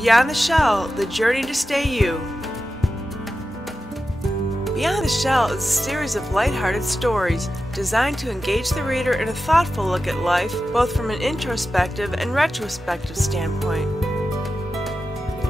Beyond the Shell The Journey to Stay You. Beyond the Shell is a series of lighthearted stories designed to engage the reader in a thoughtful look at life, both from an introspective and retrospective standpoint.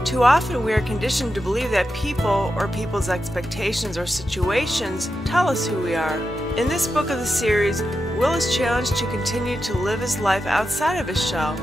Too often we are conditioned to believe that people or people's expectations or situations tell us who we are. In this book of the series, Will is challenged to continue to live his life outside of his shell.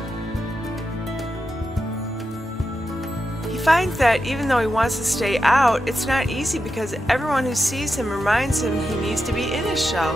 He finds that even though he wants to stay out, it's not easy because everyone who sees him reminds him he needs to be in his shell.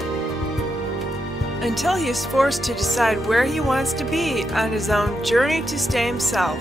Until he is forced to decide where he wants to be on his own journey to stay himself.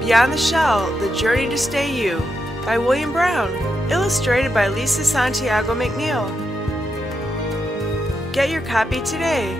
Beyond the Shell The Journey to Stay You by William Brown, illustrated by Lisa Santiago McNeil. Get your copy today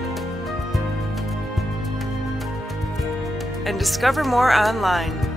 and discover more online.